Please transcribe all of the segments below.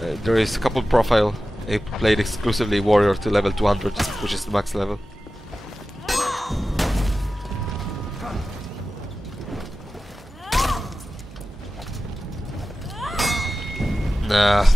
Uh, there is a couple profile. I played exclusively warrior to level 200, which is the max level. Nah.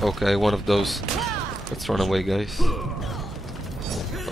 Okay, one of those. Let's run away, guys.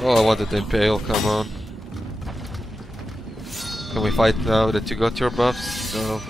Oh, I wanted the Impale, come on. Can we fight now that you got your buffs? No.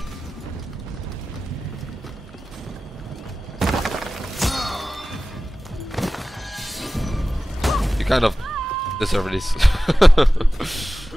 You kind of deserve this.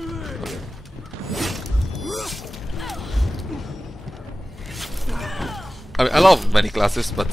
I mean, I love many classes, but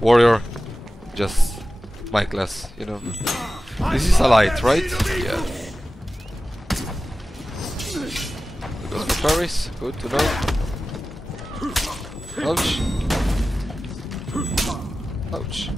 warrior, just my class, you know. This is a light, right? Yeah. Goes for Paris, good to know. Ouch. Ouch.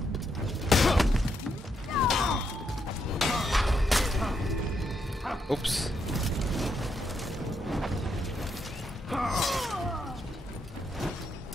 Oops.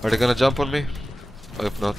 Are they gonna jump on me? I hope not.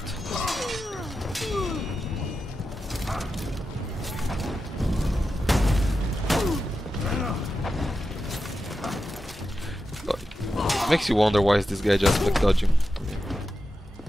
Makes you wonder why is this guy just like dodging.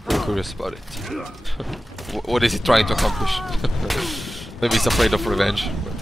I'm curious about it. What is he trying to accomplish? Maybe he's afraid of revenge, but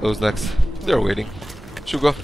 Who's next? They're waiting. Sugar.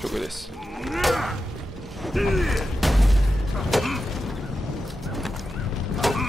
Sugar this.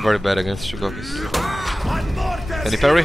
Very bad against Shugokis. Any parry?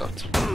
Not.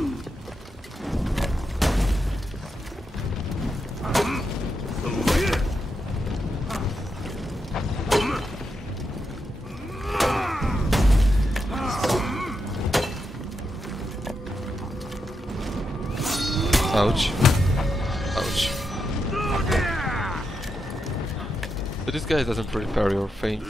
Guy doesn't parry or feint.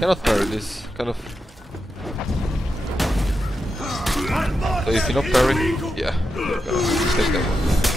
Cannot parry this, kind of. So if you not parry, yeah, take.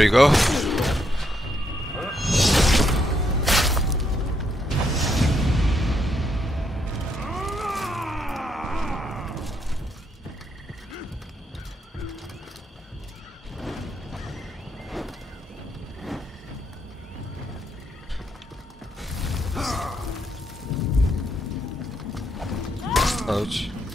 There you go.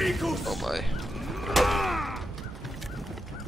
Oh my.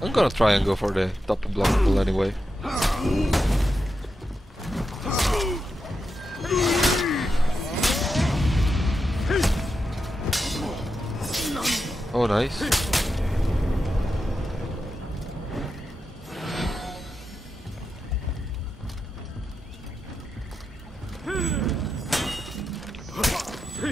I'm gonna try and go for the top blockable anyway. Oh nice.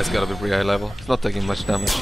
This guy's gotta be pretty high level. He's not taking much damage.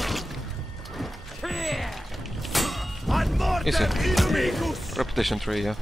Easy. Repetition 3, yeah.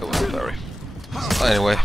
That was a parry. Anyway.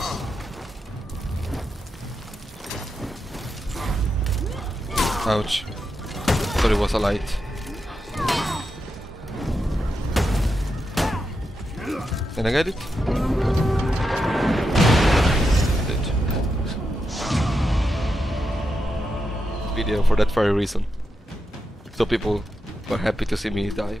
So people were happy to see me die.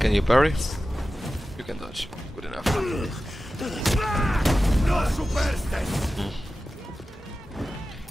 Can you parry? You can dodge. Good enough. Hmm.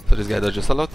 So this guy dodges a lot.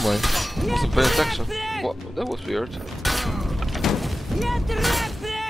Oh my, wasn't paying attention. What? That was weird.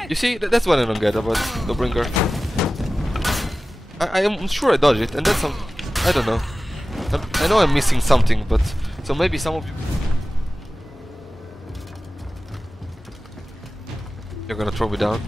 You see, Th- that's what I don't get about the bringer. I, I am sure I dodge it, and that's some. I don't know. I, I know I'm missing something, but so maybe some of you. You're gonna throw me down.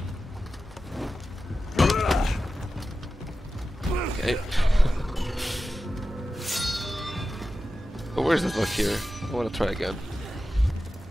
Where's the luck here? I wanna try again.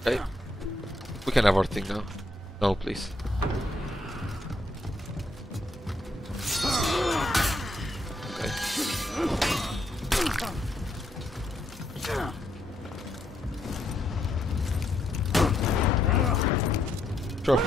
Okay. We can have our thing now. No, please. Okay. Sure.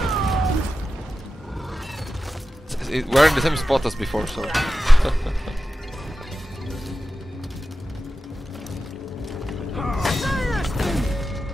We're in the same spot as before, so.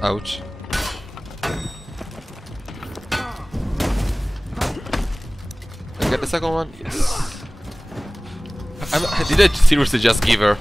Ouch. I get the second one? Yes. I'm, did I seriously just give her?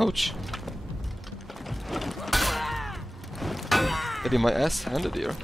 Ouch. Getting my ass handed here.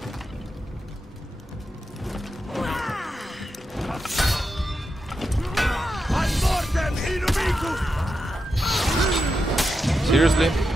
Seriously?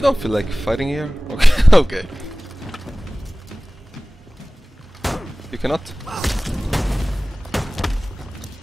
I don't feel like fighting here. Okay. okay. You cannot.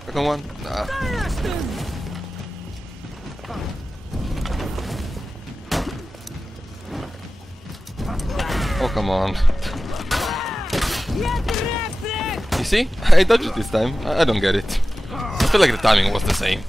Second one. Nah. Oh come on. You see? I dodged it this time. I, I don't get it. I feel like the timing was the same.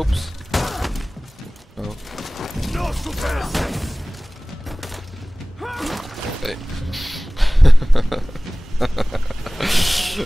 Oops. Oh. Okay.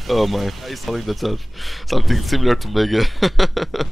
oh my. He's calling that up. Something similar to Mege.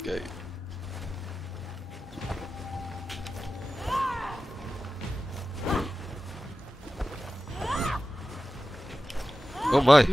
okay. Oh my.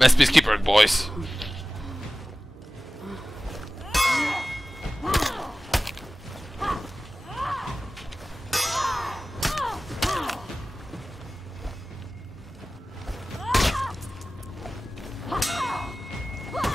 Best peacekeeper, boys.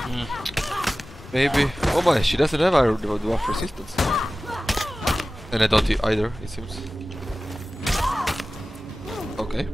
Hmm. Maybe. Oh my, she doesn't have iron dwarf resistance. And I don't either, it seems. Okay.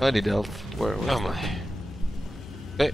I need. Where, where Oh my. Okay.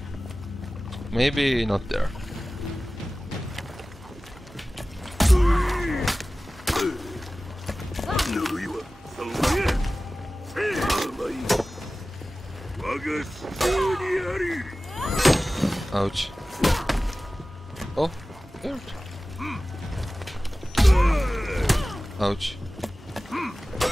Maybe not there.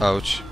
Ouch.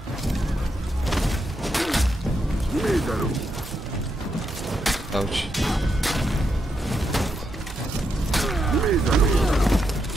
Ouch.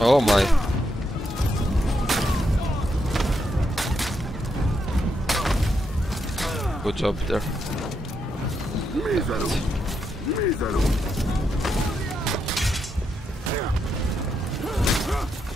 Oh my. Good job there.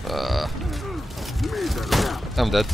Uh, I'm dead.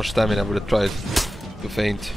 More stamina, I would have tried to feint.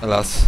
Alas.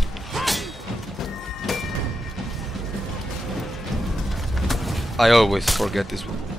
I always forget this one.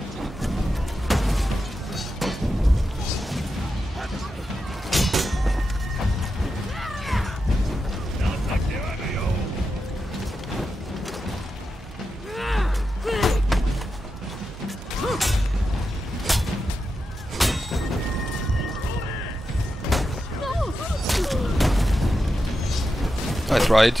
Tried.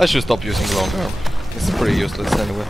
I should stop using long arm. It's pretty useless anyway.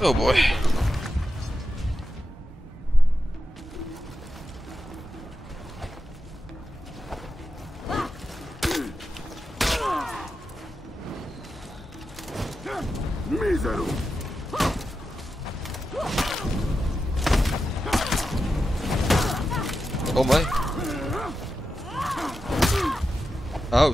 Oh boy.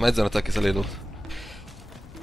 Yeah, the attack is a little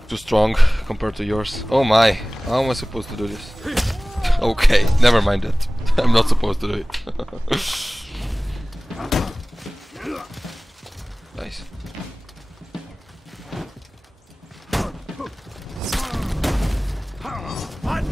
too strong compared to yours. Oh my, how am I supposed to do this? okay, never mind that. I'm not supposed to do it. nice.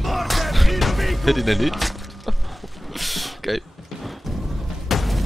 Mortem inimico. Hitting okay.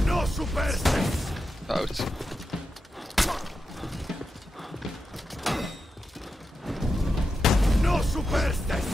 No superstes. Ouch. No superstes.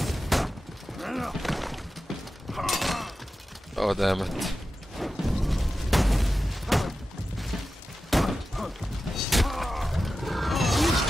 Oh damn it.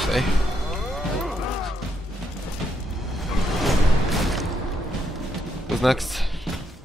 Okay. Who's next?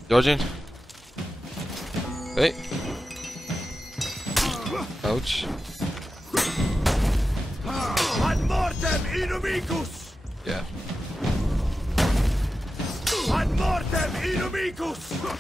Georgian? Hey. Ouch.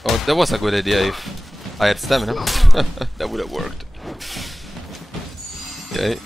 Oh, that was a good idea if I had stamina. that would have worked. Okay.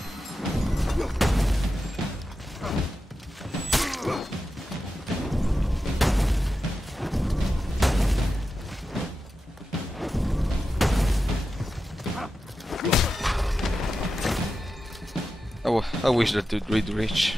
I, I wish that would read reach.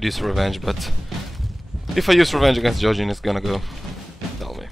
Could use revenge, but if I use revenge against Jojin, it's gonna go. Tell me.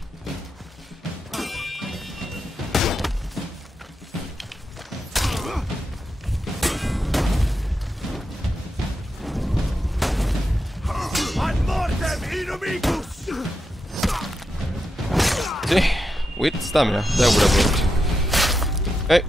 See? With stamina, that would have worked. Hey!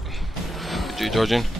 GG, Georgian.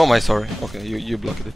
Oh my sorry. Okay, you you blocked it.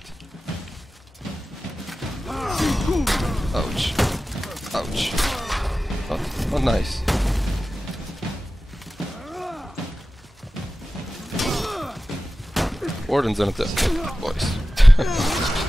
Ouch. Ouch. Not, not nice. Warden's on attack, boys.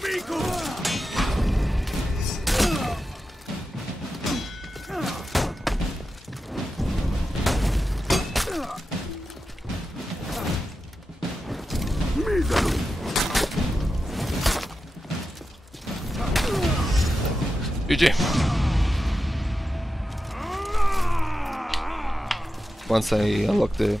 Once I unlock the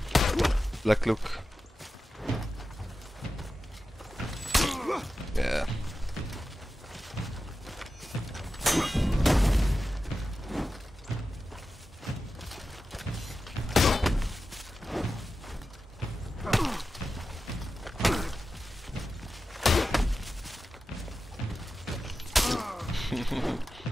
black look. Yeah.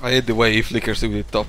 I hate the way he flickers with the top.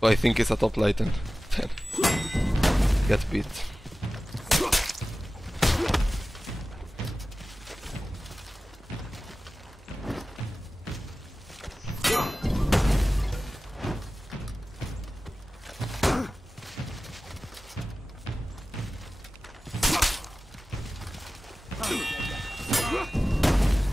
So I think it's a top light and then get beat.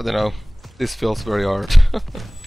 I don't know. This feels very hard.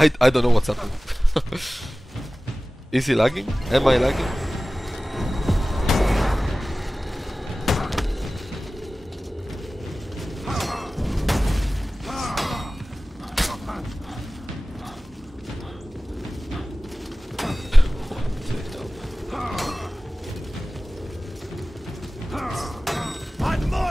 I, I don't know what's happening. Is he lagging? Am I lagging?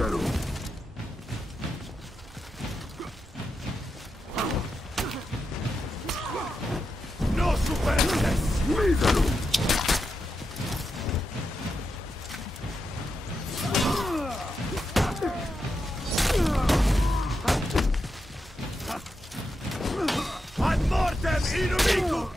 Miseru! No superstes! Miseru! Ad mortem inimico!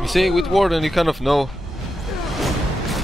You see, with Warden you kind of know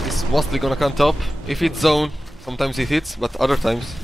it's mostly gonna come top. If it's zone, sometimes it hits, but other times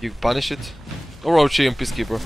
you punish it. Orochi and Peacekeeper.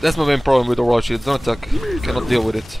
That's my main problem with Orochi, it's don't attack. Cannot deal with it.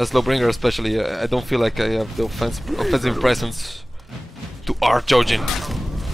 As Lawbringer especially, I I don't feel like I have the offense offensive presence to art Jojin.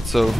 So...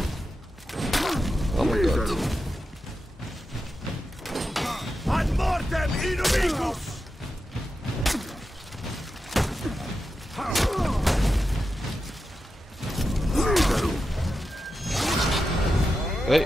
Hey.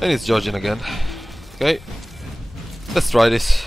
And it's Jojin again. Okay. Let's try this.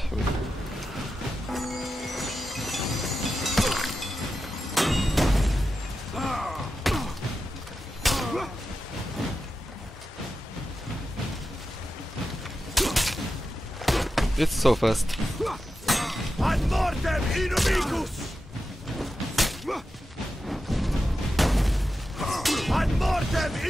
It's so fast.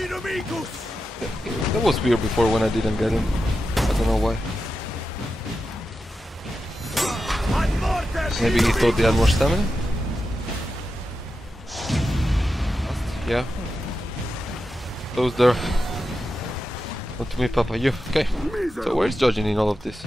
That was weird before when I didn't get him. I don't know why. Maybe he thought he had more stamina? Yeah. Those there. Not to me, Papa. You. Okay. So where's Jojin in all of this?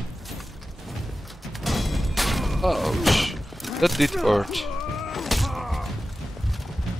Ouch. That did hurt.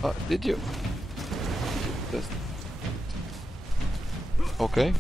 Ah, did you? Okay.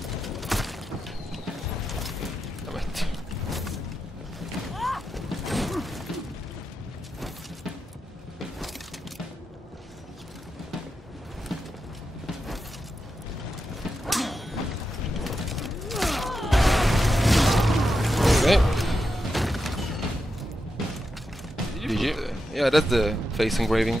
Yeah, that's the face engraving.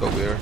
But weird.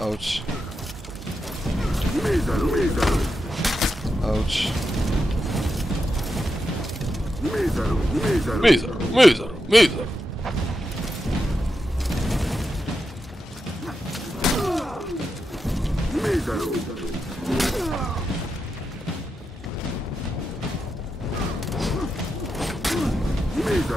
Ouch. Ouch. Miser, miser, miser.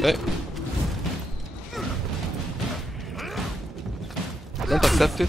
Hey. Don't accept it.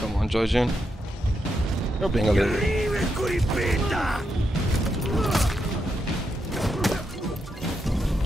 Come on, Jojin. Being a!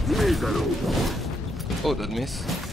Miseru! Oh, that miss.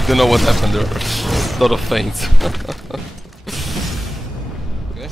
I don't know what happened there. A lot of feints.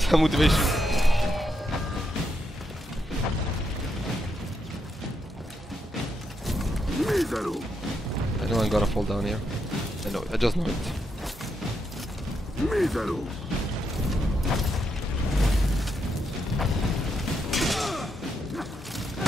some motivation. Know I'm gonna fall down here. I know, I just know it.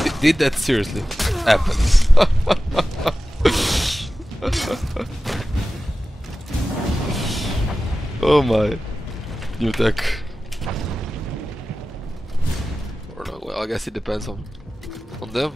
Did, did that seriously happen? My. New tech. Or no, well, I guess it depends on on them.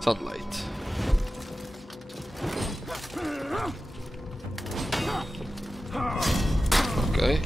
Sunlight. Okay.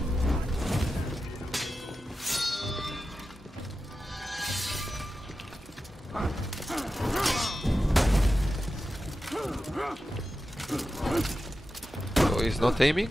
Not aiming?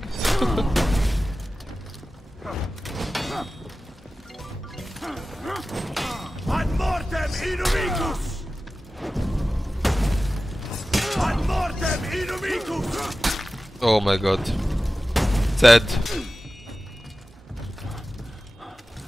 Ad mortem inumicus! Ad mortem inumicus! Oh my god. Dead.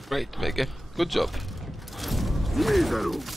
Great, Mege. Good job. Mísero.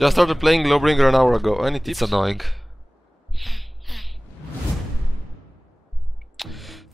Just started playing Lawbringer an hour ago. Any tips? It's annoying.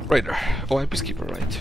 Raider. Oh, I'm Peacekeeper, right.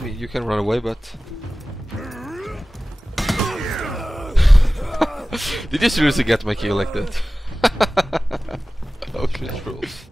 I mean, you can run away, but... Did you seriously get my kill like that? Oh, okay, rules.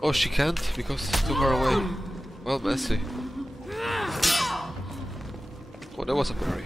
Oh, she can't because it's too far away. Well, messy. That was a parry.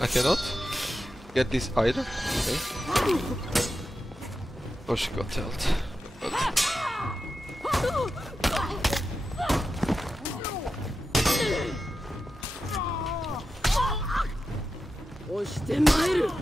I cannot get this either. Okay. Oh, she got held. But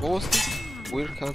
what was this? Weird Hey!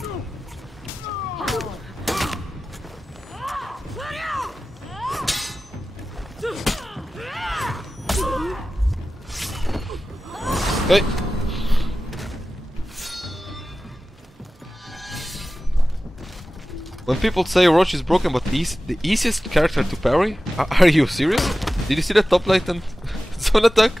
When people say Orochi is broken but eas the easiest character to parry? Are, you serious? Did you see that top light and zone attack?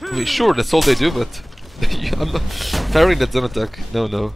I mean, sure, that's all they do, but I'm not parrying that zone attack. No, no.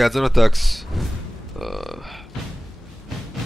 Yeah, zone attacks. Uh,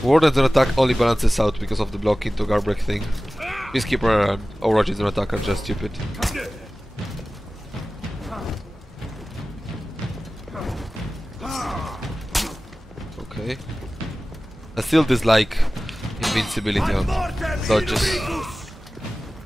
Warden zone attack only balances out because of the block into guard break thing. Peacekeeper and Orochi zone attack are just stupid. Okay. I still dislike invincibility on dodges.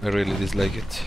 I really dislike it.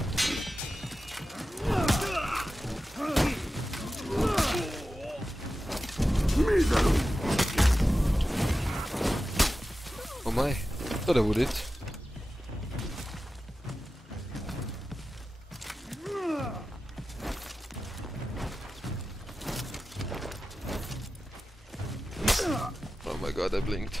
My god, I blinked.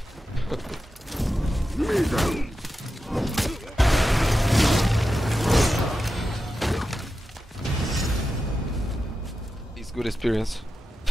It's good experience.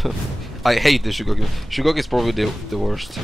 I hate the Shugoki. Shugoki is probably the, the worst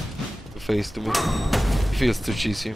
face to me. It feels too cheesy.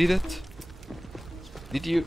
See that? Did you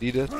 see that?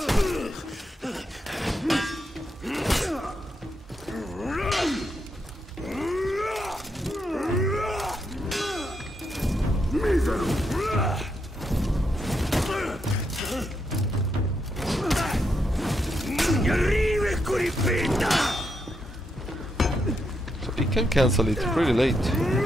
So he can cancel it pretty late.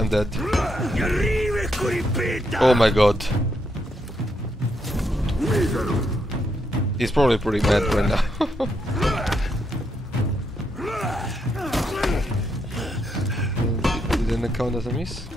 I'm dead. Y arriba, Curipita! Oh my god. He's probably pretty mad right now. Didn't count as a miss.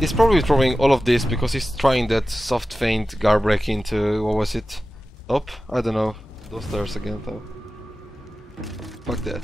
He's probably throwing all of this because he's trying that soft feint guard break into what was it? Up? I don't know. Those stairs again though. Fuck that.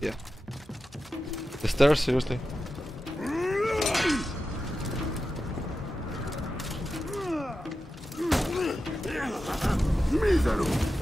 Yeah. The stairs, seriously? Mísero.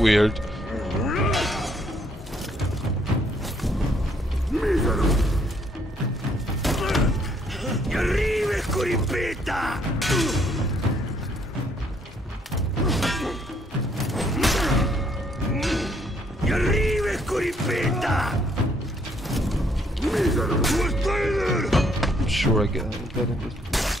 Mísero. I'm sure I get this.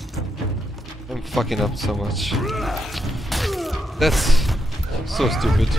I'm fucking up so much. That's stupid.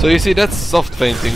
So you see, that's soft feinting.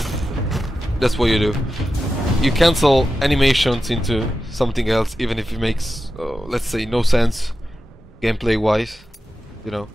That's what you do. You cancel animations into something else, even if it makes, uh, let's say, no sense, gameplay-wise. You know.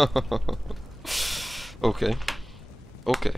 okay. Okay.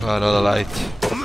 Ah, Another light.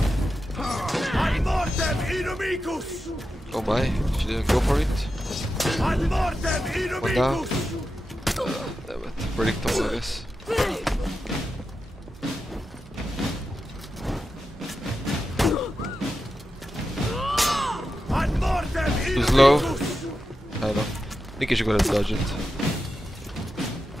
Should go ahead and dodge it.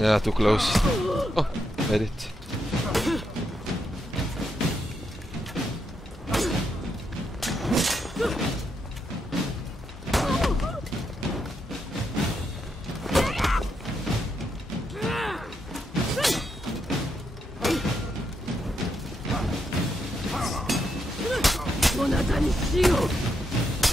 Yeah, too close.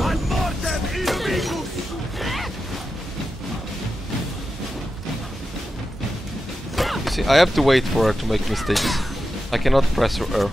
Ad mortem inimicus! You see, I have to wait for her to make mistakes. I cannot press her. her.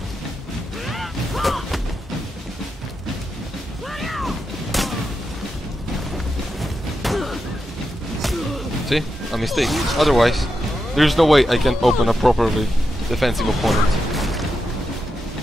See? A mistake. Otherwise, there's no way I can open a properly defensive opponent.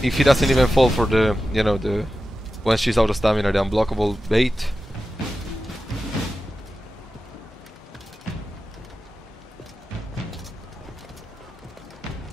If he doesn't even fall for the, you know, the... When she's out of stamina, the unblockable bait.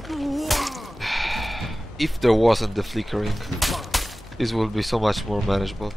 If there wasn't the flickering, this would be so much more manageable.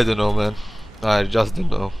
I don't know, man. I just don't know.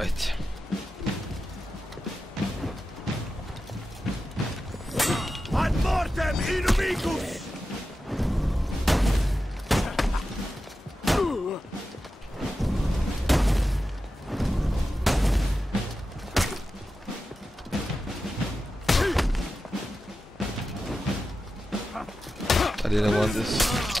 I didn't want this.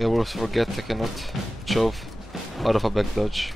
I we'll forget I cannot shove out of a back dodge.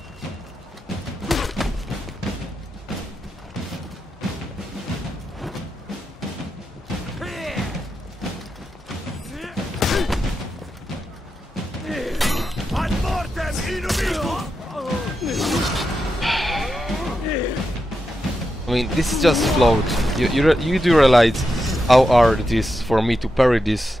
Just float. You you, re- you do realize how hard it is for me to parry this,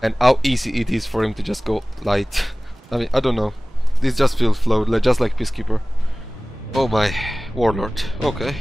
and how easy it is for him to just go light. I mean, I don't know. This just feels float, like, just like Peacekeeper. Oh my, Warlord. Okay.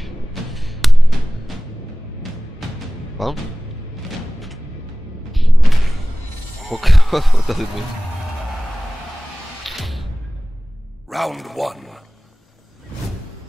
Well. Okay, what does it mean? Round one.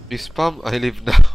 We spam, I live now.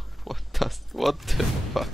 What the fuck?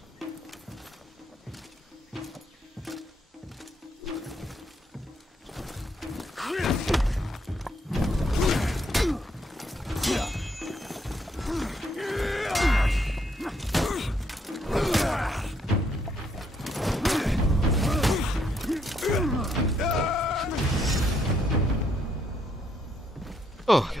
Okay.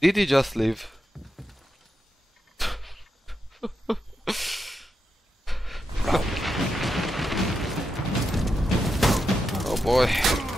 Did he just leave? Oh boy.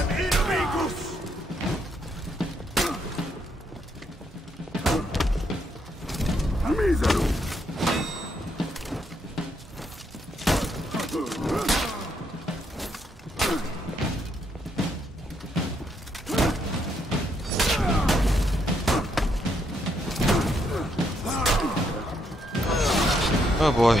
Boy.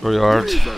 Very hard.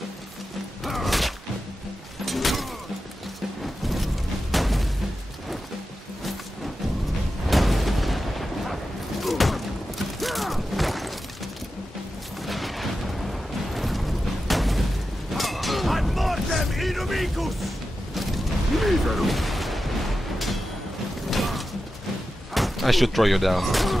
Should throw you down.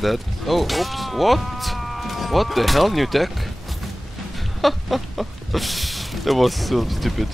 Dead. Oh, oops. What? What the hell, new tech? that was so stupid.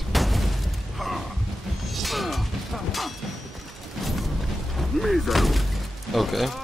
Okay.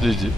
GG.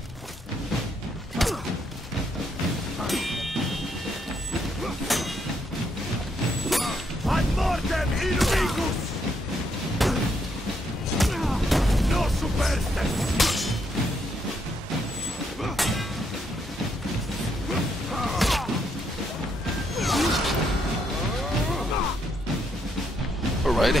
Alrighty.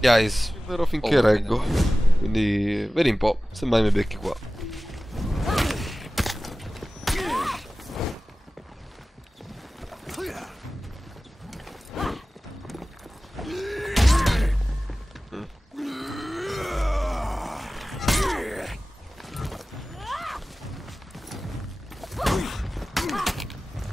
Guys, finché reggo. Quindi vedi un po', se mai mi becchi qua.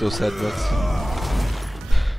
With those headbutts.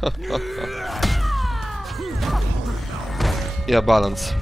yeah, balance.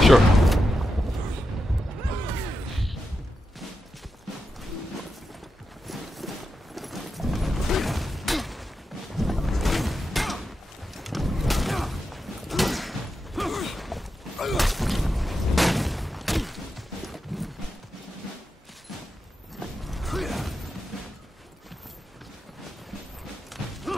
sure.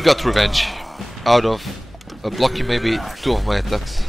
He got revenge out of uh, blocking maybe two of my attacks.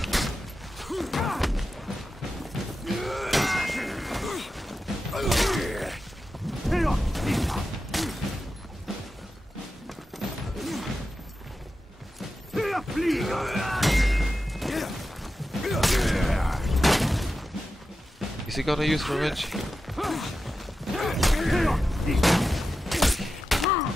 Is he gonna use revenge?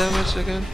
Damage again?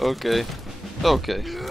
okay. Okay.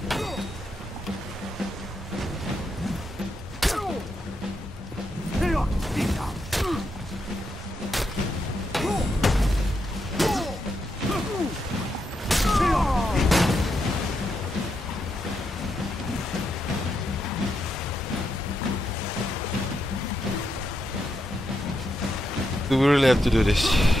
Do we really have to do this? Seriously?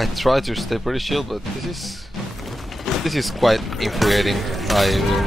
I try to stay pretty chill, but this is this is quite infuriating. I will.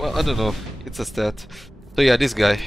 Well, I don't know. It's a stat. So yeah, this guy.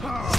Oh.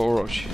Orochi.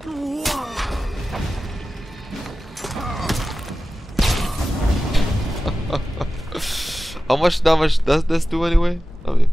How much damage does this do anyway? I mean,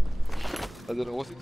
I don't know what it.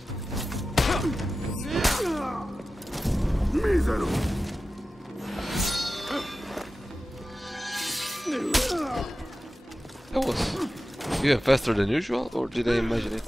That was even faster than usual, or did I imagine it?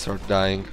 FPS are dying.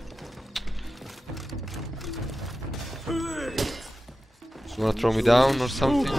You wanna throw me down or something?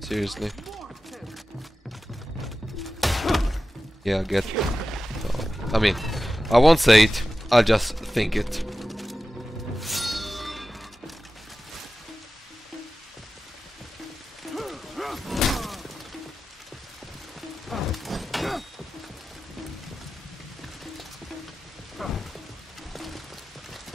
Seriously. Yeah, get. I mean, I won't say it, I'll just think it.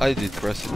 I did press it.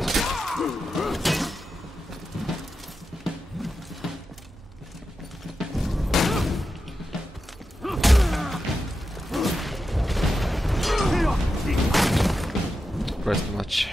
Pressed much.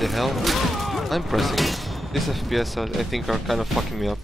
The hell? I'm pressing. These FPS are, uh, I think are kind of fucking me up.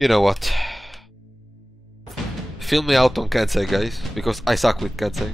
You know what? Fill me out on Kensei, guys, because I suck with Kensei.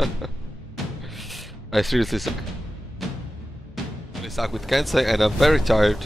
I seriously suck. I suck with Kensei, and I'm very tired.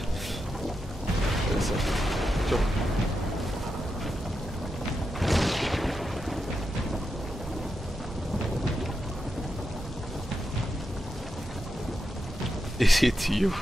Is it you?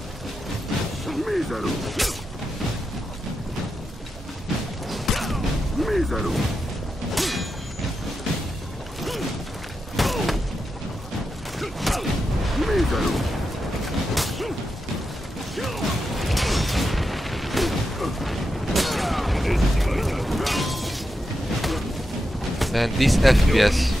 And this FPS.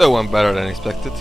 That went better than expected.